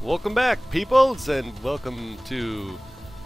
Welcome back, peoples, and welcome to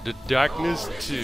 The Darkness 2.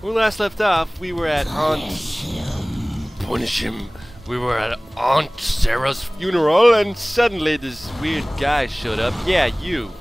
When we last left off, we were at Aunt... Punish him. We were at Aunt Sarah's funeral, and suddenly this weird guy showed up. Yeah, you.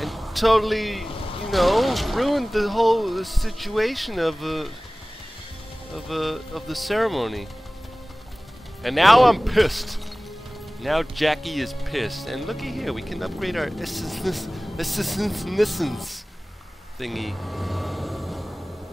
And totally, you know, ruined the whole situation of, uh, of, uh, of the ceremony. And now I'm pissed. Now Jackie is pissed. And looky here, we can upgrade our assistance thingy.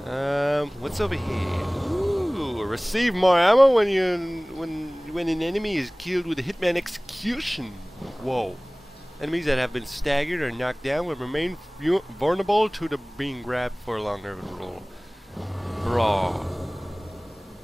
Um, what's over here? Ooh, receive more ammo when you when when an enemy is killed with a hitman execution. Whoa. Enemies that have been staggered or knocked down will remain vulnerable to the being grabbed for a longer roll. Blah.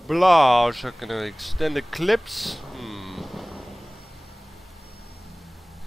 Blah. So gonna extend the clips. Hmm.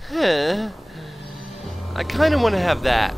Huh. I kind of want to have that.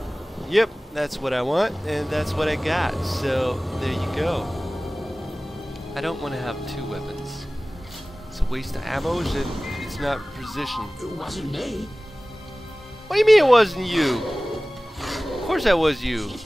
Yep, that's what I want, and that's what I got. So, there you go. I don't want to have two weapons. It's a waste of ammo, and it's not precision. It wasn't me. What do you mean it wasn't you? Of course that was you.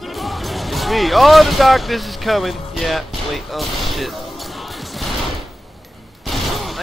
It's me. Oh, the darkness is coming. Yeah, wait. Oh, shit.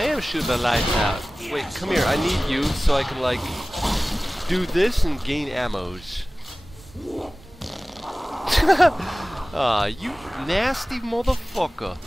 I am shooting the lights out. Wait, come here. I need you so I can, like, do this and gain ammos. Ah, you nasty motherfucker.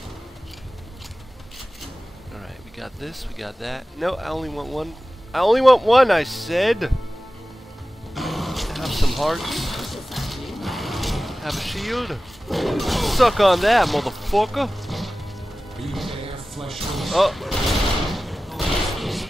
Alright, we got this, we got that. No, I only want one. I only want one, I said! Have some hearts. Have a shield. Suck on that, motherfucker! Oh!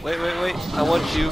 Wait, wait, wait. I want you.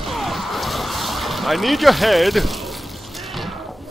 I need your head!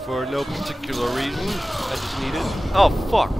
For no particular reason. I just need it. Oh, fuck.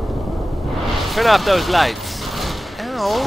Turn off those lights. Ow.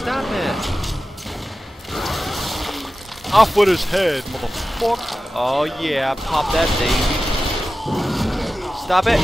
Stop it. Off with his head, motherfucker. Oh, yeah. Pop that daisy. Stop it.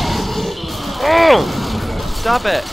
Stop it.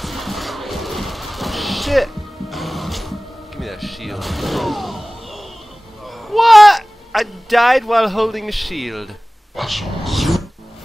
Shit. Give me that shield. What? I died while holding a shield.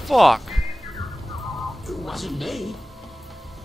Fuck. It wasn't me.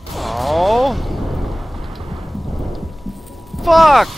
Oh. Fuck.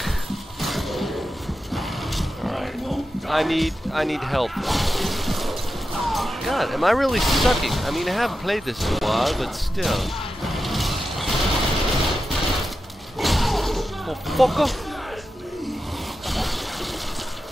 Alright. I need I need help. God, am I really sucking? I mean I haven't played this in a while, but still. Oh fucker.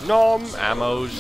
Nom ammos.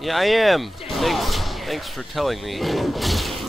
Yeah, I am. Thanks, thanks for telling me.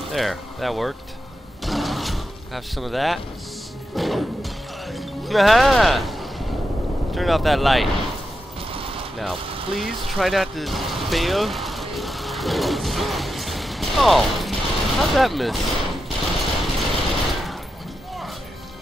There, that worked. Have some of that. Aha! Turn off that light. Now, please try not to fail. Oh, how'd that miss?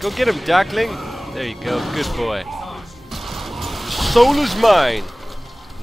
Go get him, Darkling. There you go, good boy. Soul is mine.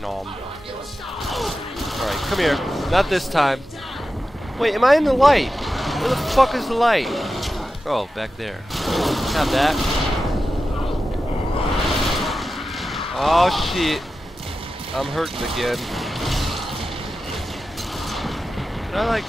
Nom. Alright, come here. Not this time. Wait, am I in the light? Where the fuck is the light? Oh, back there. Have that. Oh shit. I'm hurting again. Can I like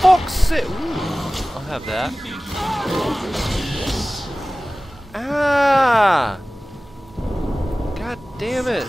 fuck sit? Ooh, I'll have that. Ah! God damn it.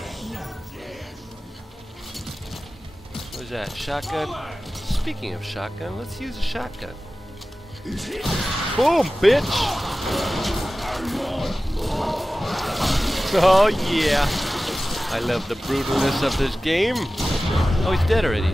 What is that? Shotgun? Speaking of shotgun, let's use a shotgun. Boom, bitch! Oh yeah! I love the brutalness of this game. Oh, he's dead already.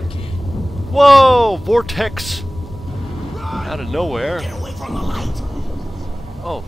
Whoa! Vortex! Out of nowhere. Oh.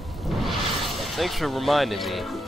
Thanks for reminding me.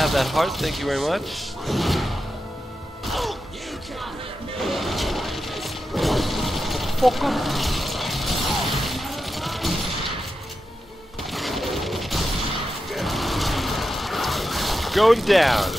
Have that heart, thank you very much. Going down.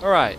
Alright.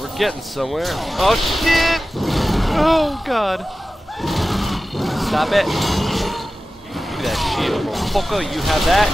We're getting somewhere. Oh shit! Oh god. Stop it. Give me that shield, motherfucker. You have that.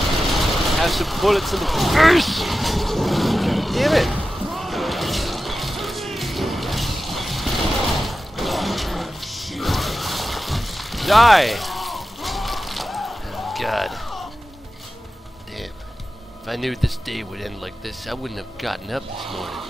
Have some bullets in the face. Damn it. Die! Oh, God. Damn. If I knew this day would end like this, I wouldn't have gotten up this morning.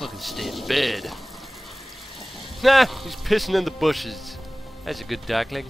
Fucking stay in bed. Nah, he's pissing in the bushes. That's a good Darkling.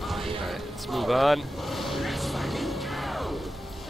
Alright, let's move on.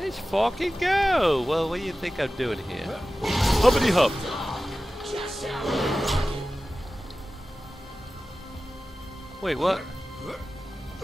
Let's fucking go! Well, what do you think I'm doing here? Hubbity hub! Wait, what? Do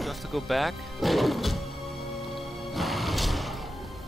I have to go back? I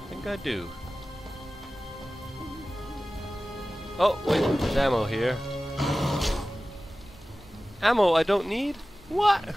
think I do. Oh, wait, there's ammo here. Ammo I don't need? What?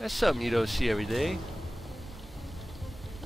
That's something you don't see every day.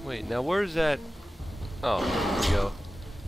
Wait, now where's that? Oh, there we go.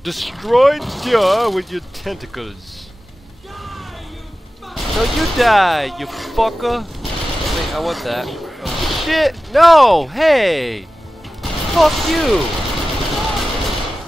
Destroy Jar with your tentacles. No, you die, you fucker. Wait, I want that. Oh, shit! No! Hey! Fuck you!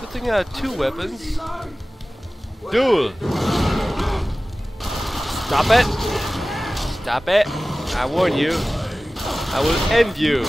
Good thing I have two weapons. Duel! Stop it! Stop it! I warn you. I will end you.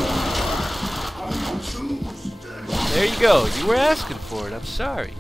There you go. You were asking for it. I'm sorry.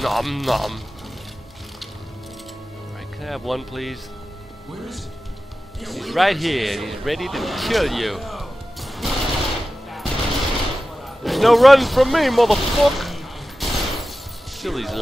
Nom nom. Alright, can I have one, please? Where is it? He's right here. He's ready to kill you. There's no running from me, motherfucker. Kill these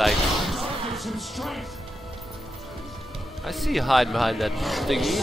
see you hiding behind that thingy.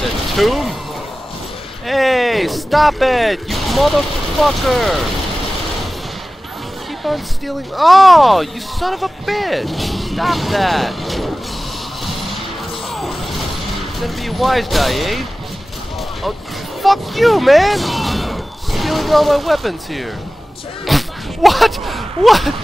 That tomb. Hey, stop it, you motherfucker! Keep on stealing. Oh, you son of a bitch! Stop that! Gonna be a wise guy, eh? Oh, fuck you, man! Stealing all my weapons here. what? What?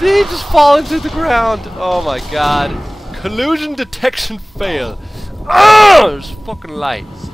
Did he just fall into the ground? Oh my god. Collusion detection fail. Ah! There's fucking lights.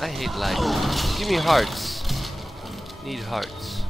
I hate lights. Give me hearts. Need hearts.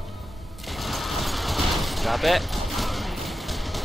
Stop it.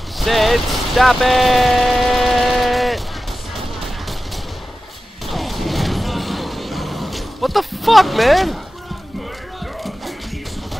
Said stop it! What the fuck, man?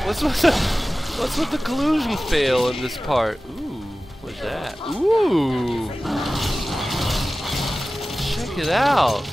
What's what's the, what's with the collusion fail in this part? Ooh, what's that? Ooh. Check it out.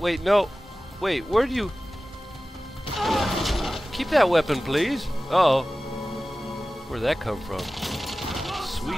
Wait, no. Wait, where do you... Keep that weapon, please. Uh oh Where'd that come from? Sweet.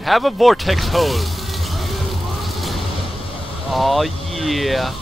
Have a vortex hole. Oh yeah.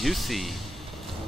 You see.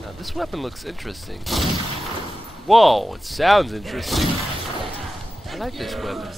Now this weapon looks interesting. Whoa, it sounds interesting. I like this weapon.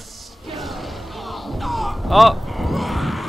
Oh,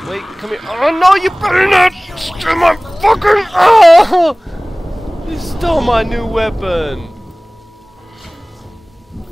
wait, come here. Oh no, you better not steal my fucking. Oh, you stole my new weapon.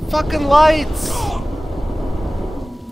Fucking lights.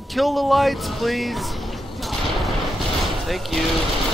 Kill the lights, please. Thank you.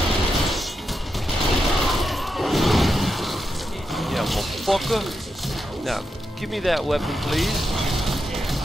Motherfucker. Now, give me that weapon, please.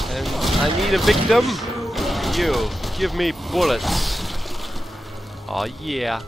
And I need a victim. You, give me bullets. Oh yeah.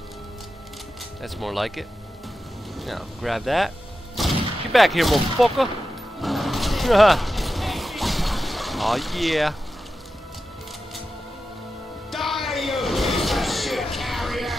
That's more like it. Now, grab that. Get back here, motherfucker. oh yeah. Die, you piece of shit carrier!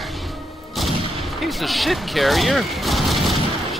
Piece of shit carrier.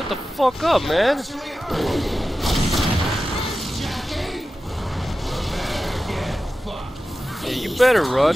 The fuck up, man. Yeah, you better run.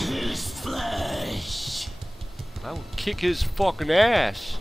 I will kick his fucking ass.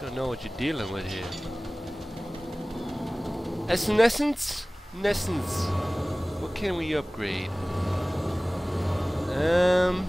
Don't know what you're dealing with here. Essence? Essence. What can we upgrade? Um.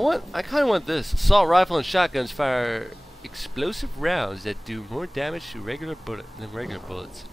I want. I kind of want this. Assault rifle and shotguns fire explosive rounds that do more damage to regular bullet than regular bullets.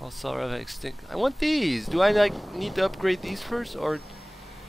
Also, have extinct. I want these. Do I like need to upgrade these first, or?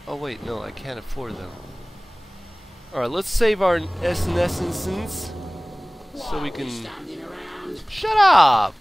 Oh wait, no, I can't afford them. All right, let's save our essences so we can. Shut up!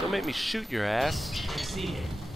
Don't make me shoot your ass.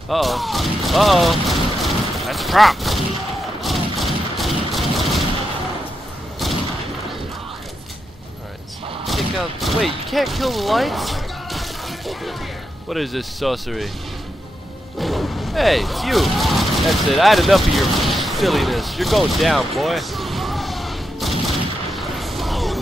Uh oh. Uh oh. That's a prop. Out. Um, wait, you can't kill the lights? What is this sorcery? Hey, it's you. That's it. I had enough of your silliness. You're going down, boy.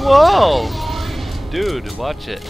Whoa! Dude, watch it.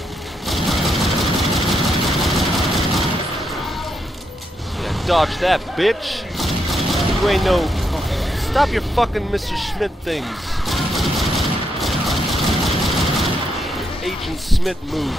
Yeah, dodge that, bitch. You ain't no. Stop your fucking Mr. Schmidt things. Agent Smith moves.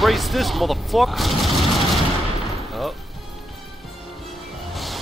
Brace this, motherfucker. Oh.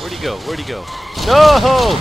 Where'd he go? Where'd he go? No!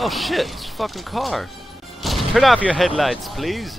Oh shit, it's fucking car. Turn off your headlights, please.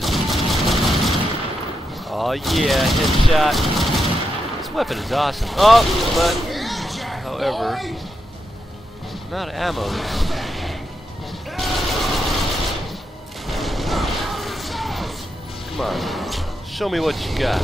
Oh yeah, headshot. This weapon is awesome. Oh, but however, of ammo. Come on, show me what you got.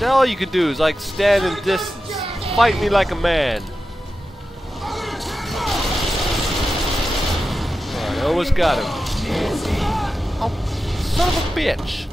That all you can do is like stand in distance, fight me like a man. Alright, I almost got him. Oh, son of a bitch!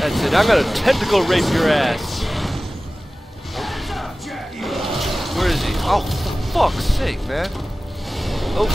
That's it. I'm gonna tentacle rape your ass. Where is he? Oh, fuck's sake, man! Oh.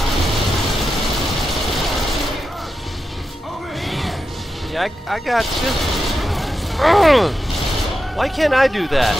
Yeah, I, I got you. Why can't I do that?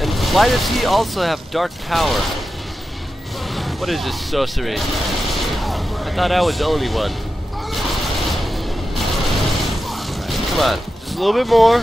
And why does he also have dark power? What is this sorcery? I thought I was the only one. Come on. Just a little bit more.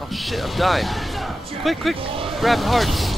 Oh shit, I'm dying. Quick, quick. Grab hearts.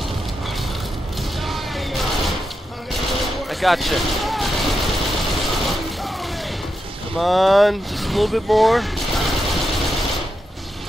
I gotcha. Come on. Just a little bit more.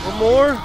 One more.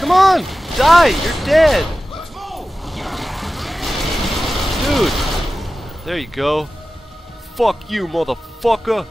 Come on. Die. You're dead. Dude. There you go. Fuck you, motherfucker.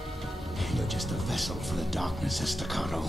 You're just a vessel for the darkness, Estacado.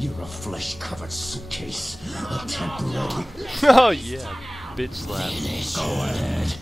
You're a flesh-covered suitcase. A temporary... oh yeah. Bitch slap. Go ahead.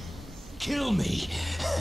Kill me.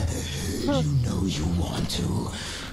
you know you want to.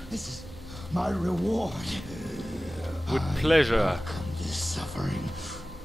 This is my reward. With pleasure. Come this suffering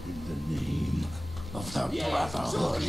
in the name of the Brotherhood.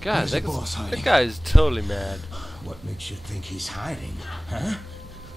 God, that, the boss that guy is totally mad. What makes you think he's hiding, huh?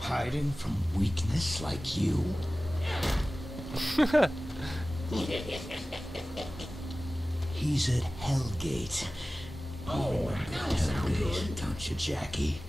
Hiding from weakness like you? He's at Hellgate. You remember Hellgate, don't you, Jackie?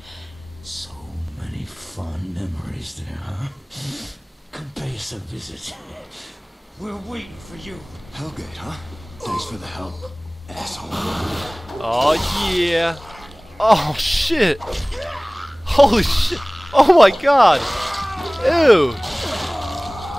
So many fond memories there, huh? Come pay us a visit. We're waiting for you. Hellgate, huh? Thanks for the help, asshole. Oh yeah. Oh shit. Holy shit. Oh my god. Ew.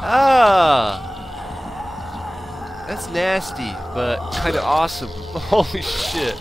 Ah. That's nasty, but kind of awesome. Holy shit.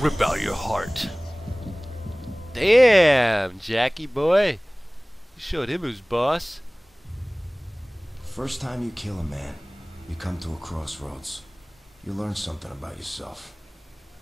Rip out your heart. Damn, Jackie boy. You showed him who's boss. First time you kill a man, you come to a crossroads. You learn something about yourself.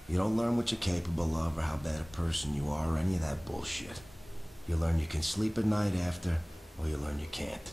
You don't learn what you're capable of or how bad a person you are or any of that bullshit. You learn you can sleep at night after, or you learn you can't.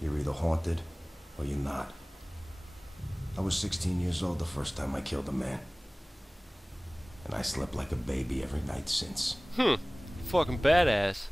You're either haunted, or you're not. I was 16 years old the first time I killed a man. And I slept like a baby every night since. Hmm. Fucking badass.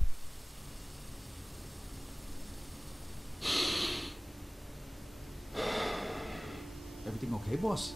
Everything okay, boss?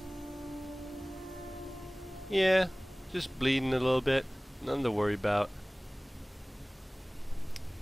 Yeah, just bleeding a little bit. Nothing to worry about.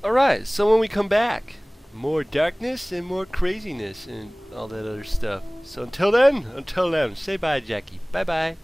Alright, so when we come back, more darkness and more craziness and all that other stuff. So until then, until then, say bye, Jackie. Bye bye.